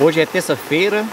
Hoje é terça-feira,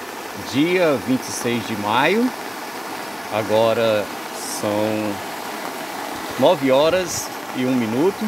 dia 26 de maio. Agora são 9 horas e 1 minuto.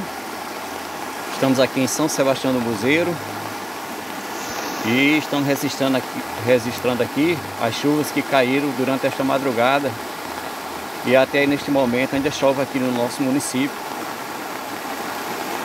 Estamos aqui em São Sebastião do Buzeiro e estamos registrando aqui, registrando aqui as chuvas que caíram durante esta madrugada e até neste momento ainda chove aqui no nosso município.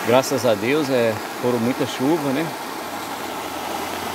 Graças a Deus é, foram muita chuva, né?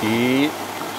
E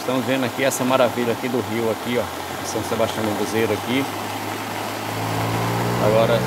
Estamos vendo aqui essa maravilha aqui do rio aqui, ó. São Sebastião do Buzeiro aqui. Agora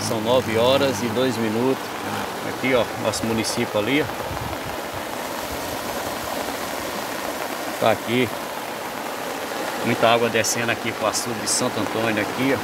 são 9 horas e 2 minutos. Aqui, ó, nosso município ali, ó. Tá aqui. Muita água descendo aqui para o açude de Santo Antônio aqui, ó.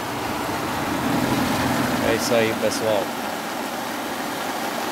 É isso aí, pessoal.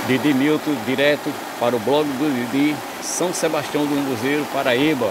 Didi Milton, direto para o blog do Didi, São Sebastião do Umbuzeiro, Paraíba.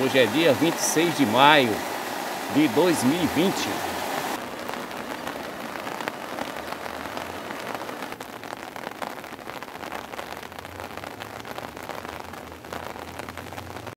Hoje é dia 26 de maio de 2020.